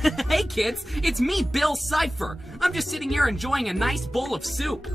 hey kids, it's me, Bill Cipher. I'm just sitting here enjoying a nice bowl of soup.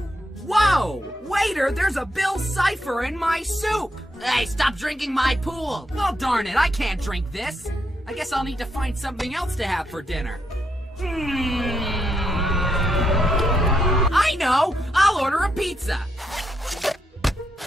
Whoa! Waiter, there's a Bill Cipher in my soup! Hey, stop drinking my pool! Well, darn it, I can't drink this. I guess I'll need to find something else to have for dinner. Hmm. I know! I'll order a pizza!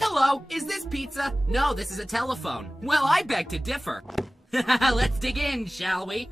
Hello, is this pizza? No, this is a telephone. Well, I beg to differ. Let's dig in, shall we?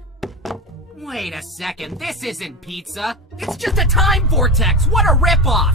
Wait a second, this isn't pizza. It's just a time vortex. What a ripoff!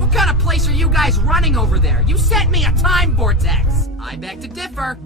What kind of place are you guys running over there? You sent me a time vortex. I beg to differ.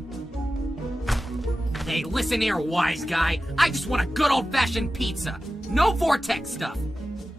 Hey, listen here, wise guy. I just want a good old-fashioned pizza. No vortex stuff.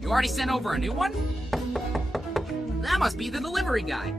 You already sent over a new one? That must be the delivery guy.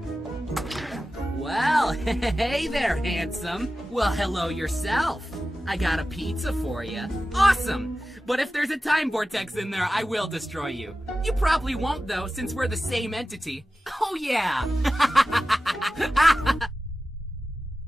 Well, hey there, handsome. Well, hello yourself. I got a pizza for you. Awesome! But if there's a time vortex in there, I will destroy you. You probably won't, though, since we're the same entity. Oh, yeah!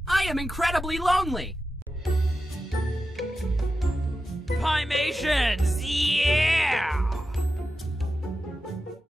I am incredibly lonely! Piemations!